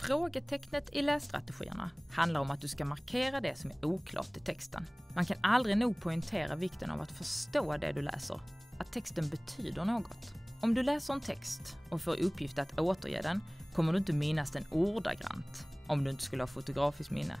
Frågetecknet i lässtrategierna handlar om att du ska markera det som är oklart i texten. Man kan aldrig nog poängtera vikten av att förstå det du läser, att texten betyder något. Om du läser en text och får i uppgift att återge den kommer du inte minnas den ordagrant, om du inte skulle ha fotografiskt minne.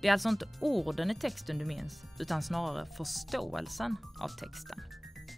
Det är alltså inte orden i texten du minns, utan snarare förståelsen av texten.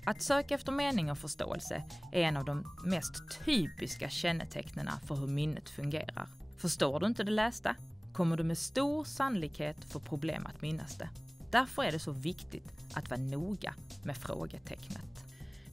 Att söka efter mening och förståelse är en av de mest typiska kännetecknen för hur minnet fungerar. Förstår du inte det lästa kommer du med stor sannolikhet få problem att minnas det. Därför är det så viktigt att vara noga med frågetecknet.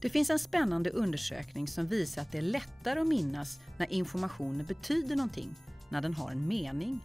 Det finns en spännande undersökning som visar att det är lättare att minnas när informationen betyder någonting, när den har en mening.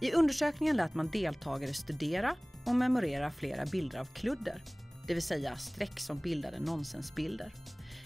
I undersökningen lät man deltagare studera och memorera flera bilder av kludder, det vill säga streck som bildade nonsensbilder.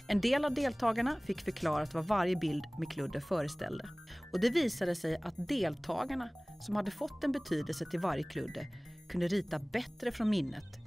En del av deltagarna fick förklarat vad varje bild med kludder föreställde. Och det visade sig att deltagarna som hade fått en betydelse till varje kludde kunde rita bättre från minnet,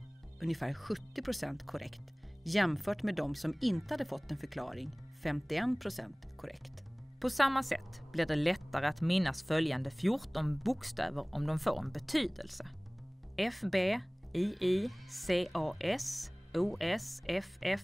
ungefär 70 procent korrekt, jämfört med de som inte hade fått en förklaring, 51 procent korrekt. På samma sätt blir det lättare att minnas följande 14 bokstäver om de får en betydelse. FB, CAS, OS, FF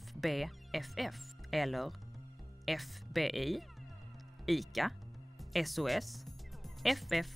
eller FBI, ICA, SOS, FF,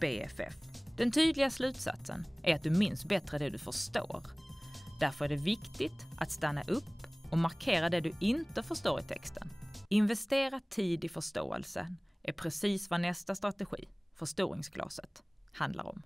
BFF. Den tydliga slutsatsen är att du minns bättre det du förstår. Därför är det viktigt att stanna upp och markera det du inte förstår i texten. Investera tid i förståelsen är precis vad nästa strategi, förstoringsglaset, handlar om.